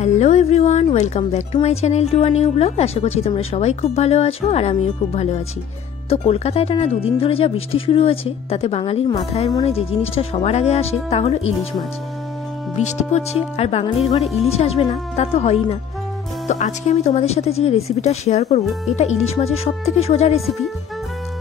Hello everyone welcome back to my channel to a new blog আশা করছি তোমরা সবাই খুব ভালো আছো আর আমিও খুব ভালো আছি। তো কলকাতায় টানা দুদিন ধরে যা বৃষ্টি শুরু হয়েছে, তাতে বাঙালির মাথায় মনে যে জিনিসটা সবার আগে আসে তা হলো ইলিশ মাছ। বৃষ্টি পড়ছে আর বাঙালির ঘরে ইলিশ আসবে না, তা তো হয়ই না। তো আজকে আমি তোমাদের সাথে যে রেসিপিটা শেয়ার করব, এটা ইলিশ মাছের সব থেকে সোজা রেসিপি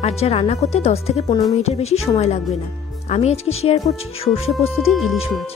আর যা রান্না করতে দশ থেকে পনেরো মিনিটের বেশি সময় লাগবে না। আমি আজকে শেয়ার করছি সর্ষে দিয়ে ইলিশ মাছ।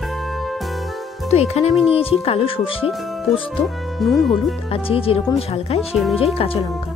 তো এখানে আমি নিয়েছি কালো সর্ষে, পোস্ত, নুন, হলুদ আর যে যেরকম ঝাল খায় সেই অনুযায়ী কাঁচা লঙ্কা।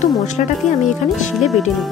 তো মশলাটাকে আমি এখানে শিলে বেটে নেব।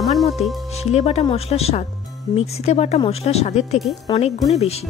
আমার মতে শিলে বাটা মশলার স্বাদ মিক্সিতে বাটা মশলার স্বাদের থেকে অনেক গুণে বেশি।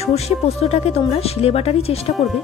সর্ষে পোস্তটাকে তোমরা শিলে বাটারই চেষ্টা করবে,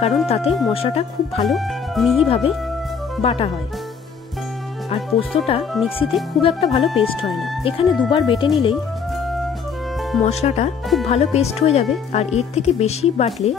কারণ তাতে মশলাটা খুব ভালো মিহিভাবে বাটা হয়। আর পোস্তটা মিক্সিতে খুব একটা ভালো পেস্ট হয় না। এখানে দুবার বেটে নিলেই মশলাটা খুব ভালো পেস্ট হয়ে যাবে আর এর থেকে বেশি বাটলে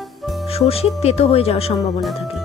সর্ষের তেতো হয়ে যাওয়ার সম্ভাবনা থাকে।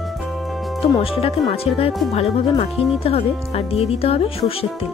তো মশলাটাকে মাছের গায়ে খুব ভালোভাবে মাখিয়ে নিতে হবে আর দিয়ে দিতে হবে সর্ষের তেল।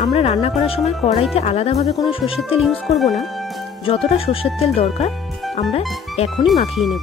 আমরা রান্না করার সময় কড়াইতে আলাদাভাবে কোনো সর্ষের তেল ইউজ করব না। যতটা সর্ষের তেল দরকার, আমরা এখনই মাখিয়ে নেব।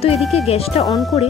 তো এদিকে গ্যাসটা অন করে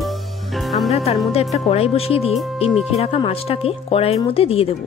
আমরা তার মধ্যে একটা কড়াই বসিয়ে দিয়ে এই মেখে রাখা মাছটাকে কড়াইয়ের মধ্যে দিয়ে দেবো।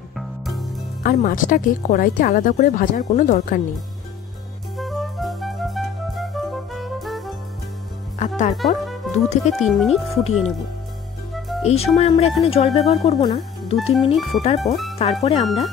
আর মাছটাকে কড়াইতে আলাদা করে ভাজার কোনো দরকার নেই। আর তারপর দু থেকে তিন মিনিট ফুটিয়ে নেব। এই সময় আমরা এখানে জল ব্যবহার করব না। দু তিন মিনিট ফোটার পর তারপরে আমরা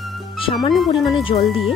সামান্য পরিমাণে জল দিয়ে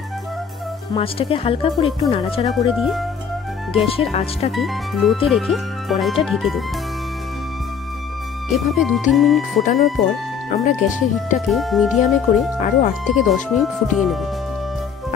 মাছটাকে হালকা করে একটু নাড়াচাড়া করে দিয়ে গ্যাসের আঁচটাকে লোতে রেখে কড়াইটা ঢেকে দেব। এভাবে দু তিন মিনিট ফোটানোর পর আমরা গ্যাসের হিটটাকে মিডিয়ামে করে আরও আট থেকে দশ মিনিট ফুটিয়ে নেব।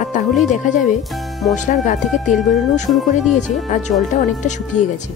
আর তাহলেই দেখা যাবে মশলার গা থেকে তেল বেরোনো শুরু করে দিয়েছে আর জলটা অনেকটা শুকিয়ে গেছে।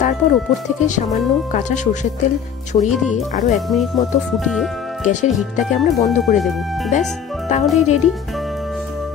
তারপর ওপর থেকে সামান্য কাঁচা সর্ষের তেল ছড়িয়ে দিয়ে আরও এক মিনিট মতো ফুটিয়ে গ্যাসের হিটটাকে আমরা বন্ধ করে দেব। ব্যাস, তাহলেই রেডি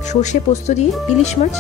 সর্ষে পোস্ত দিয়ে ইলিশ মাছ।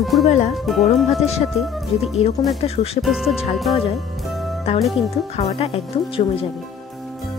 দুপুরবেলা গরম ভাতের সাথে যদি এরকম একটা সর্ষে পোস্তর ঝাল পাওয়া যায়, তাহলে কিন্তু খাওয়াটা একদম জমে যাবে।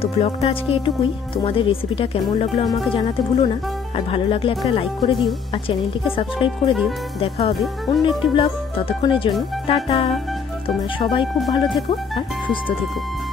তো ব্লগটা আজকে এটুকুই। তোমাদের রেসিপিটা কেমন লাগল আমাকে জানাতে ভুলো না। আর ভালো লাগলে একটা লাইক করে দিও আর চ্যানেলটিকে সাবস্ক্রাইব করে দিও। দেখা হবে অন্য একটি ব্লগ ততক্ষণের জন্য। টাটা! তোমরা সবাই খুব ভালো থেকো আর সুস্থ থেকো।